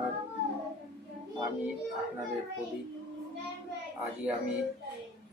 নমস্কার। আমি আপনাদের প্রদীপ আজই আমি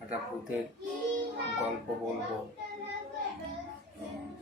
একটা ভূতের গল্প বলব।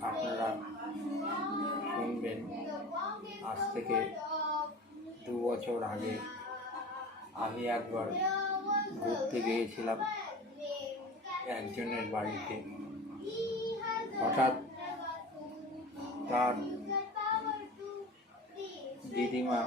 আপনারা শুনবেন। আজ থেকে দু বছর আগে আমি একবার ঘুরতে গিয়েছিলাম একজনের বাড়িতে। হঠাৎ তার দিদিমা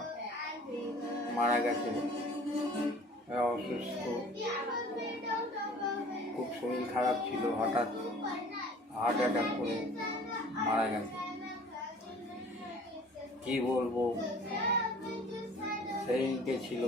মারা গেছে অসুস্থ। খুব শরীর খারাপ ছিল, হঠাৎ হার্ট অ্যাটাক করে মারা গেছে। কি বলব? সেইদিনকে ছিল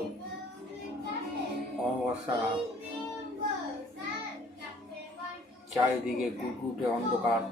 অমাবস্যা চারিদিকে কুটকুটে অন্ধকার।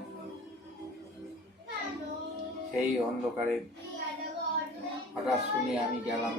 সেই অন্ধকারে হঠাৎ শুনে আমি গেলাম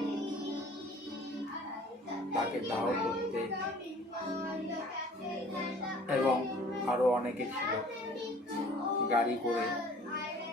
তাকে দাহ করতে। এবং আরও অনেকে ছিল। গাড়ি করে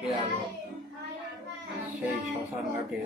বেরালো সেই শ্মশান ঘাটে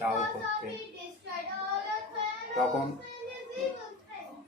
দাহ করতে। তখন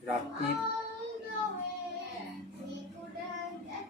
রাত্রির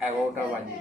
এগারোটা বাজে।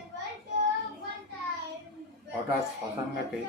হঠাৎ শ্মশান ঘাটে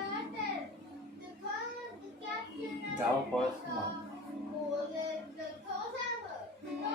করার সময়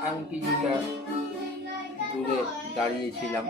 আমি কিছুটা দূরে দাঁড়িয়েছিলাম।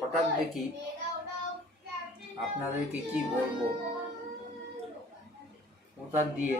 হঠাৎ দেখি আপনাদেরকে কি বলব? ওটার দিয়ে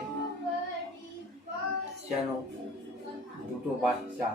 যেন দুটো বাচ্চা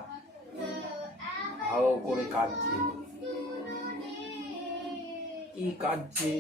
ভালো করে কাঁদছে। কি কাঁদছে?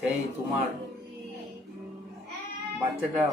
সেই তোমার বাচ্চাটা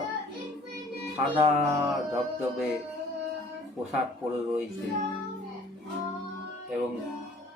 সাদা ধবধবে পোশাক পরে রয়েছে। এবং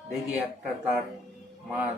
দেখি একটা তার মার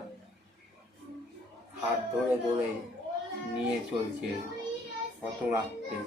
হাত ধরে ধরে নিয়ে চলছে কত রাত্রে।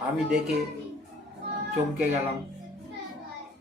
আমি দেখে চমকে গেলাম।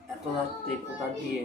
এত রাত্রে কোথা দিয়ে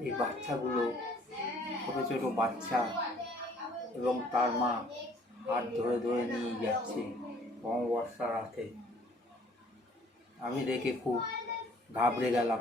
এই বাচ্চাগুলো ছোটো ছোটো বাচ্চা এবং তার মা হাত ধরে ধরে নিয়ে যাচ্ছে অমাবস্যা রাতে। আমি দেখে খুব ঘাবড়ে গেলাম।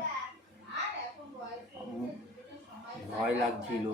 ভয় লাগছিল,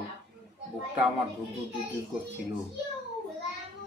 বুকটা আমার দুধ দুধ দুধ করছিল।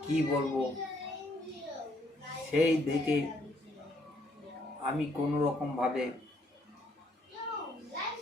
কি বলব? সেই দেখে আমি কোনো রকমভাবে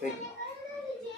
সেই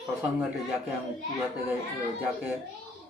শ্মশানঘাটে যাকে আমি কুড়াতে যাকে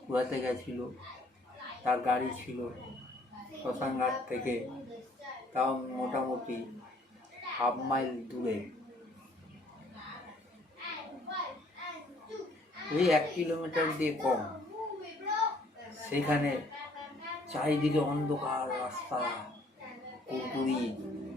কুড়াতে গেছিল, তার গাড়ি ছিল শ্মশানঘাট থেকে, তাও মোটামুটি হাফ মাইল দূরে। এই এক কিলোমিটার দিয়ে কম। সেখানে চারিদিকে অন্ধকার রাস্তা কুকুরি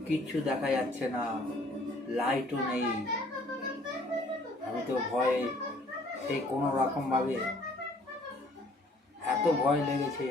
কিচ্ছু দেখা যাচ্ছে না, লাইটও নেই। আমি তো ভয়ে সেই কোনো রকমভাবে এত ভয় লেগেছে,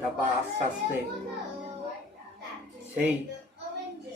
তারপর আস্তে আস্তে সেই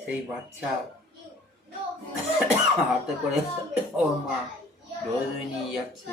সেই বাচ্চা হাতে করে ওর মা ধরে ধরে নিয়ে যাচ্ছে।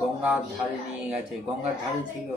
গঙ্গার ধারে নিয়ে গেছে, গঙ্গার ধারে ছিল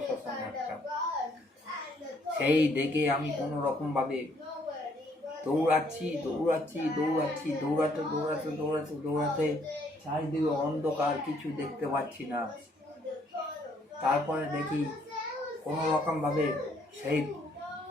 সেই দেখে আমি কোনো রকম ভাবে দৌড়াচ্ছি দৌড়াচ্ছি দৌড়াচ্ছি, দৌড়াতে দৌড়াতে দৌড়াতে দৌড়াতে চারিদিকে অন্ধকার, কিছু দেখতে পাচ্ছি না। তারপরে দেখি কোনো রকমভাবে সেই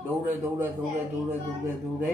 দৌড়ে দৌড়ে দৌড়ে দৌড়ে দৌড়ে দৌড়ে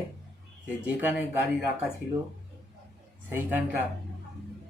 যে যেখানে গাড়ি রাখা ছিল সেইখানটা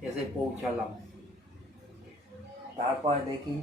এসে পৌঁছালাম। তারপরে দেখি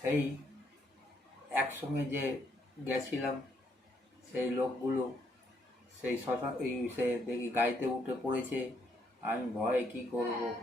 সেই একসঙ্গে যে গেছিলাম সেই লোকগুলো সেই শ্মশান, এই সে দেখি গাড়িতে উঠে পড়েছে। আমি ভয়ে কী করব?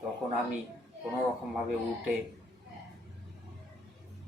তখন আমি কোনো রকমভাবে উঠে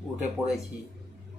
উঠে পড়েছি।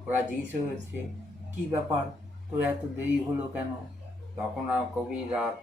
ওরা জিজ্ঞেস করেছে, কী ব্যাপার? তো এত দেরি হলো কেন? তখন আর কবি রাত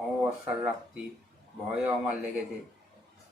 অমাবস্যার রাত্রি ভয়ও আমার লেগেছে।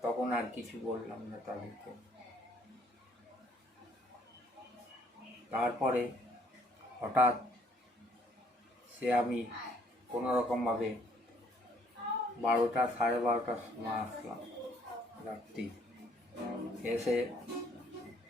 তখন আর কিছু বললাম না তাদেরকে। তারপরে হঠাৎ সে আমি কোনো রকমভাবে বারোটা, সাড়ে বারোটার সময় আসলাম রাত্রি। এসে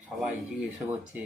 সবাই জিজ্ঞেস করছে,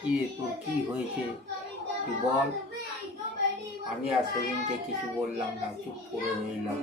কি তোর কী হয়েছে? তুই বল। আমি আর সেদিনকে কিছু বললাম না, চুপ করে রইলাম।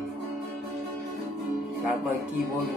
তারপর কি বলব?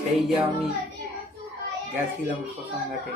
সেই যে আমি গেছিলাম শ্মশানঘাটে,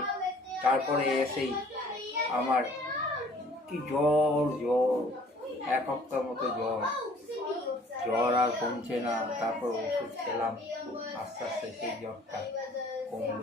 তারপরে এসেই আমার কি জ্বর জ্বর, এক সপ্তাহ মতো জ্বর। জ্বর আর কমছে না, তারপর ওষুধ খেলাম, আস্তে আস্তে সেই জ্বরটা কমল।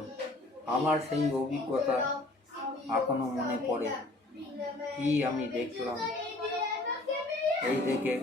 আমার সেই অভিজ্ঞতা এখনও মনে পড়ে। কি আমি দেখলাম? এই দেখে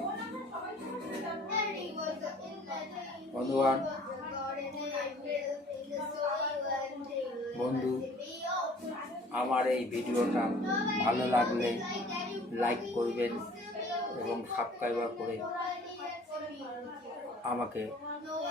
বন্ধুবান বন্ধু আমার এই ভিডিওটা ভালো লাগলে লাইক করবেন এবং সাবস্ক্রাইবার করে আমাকে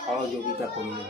সহযোগিতা করবেন।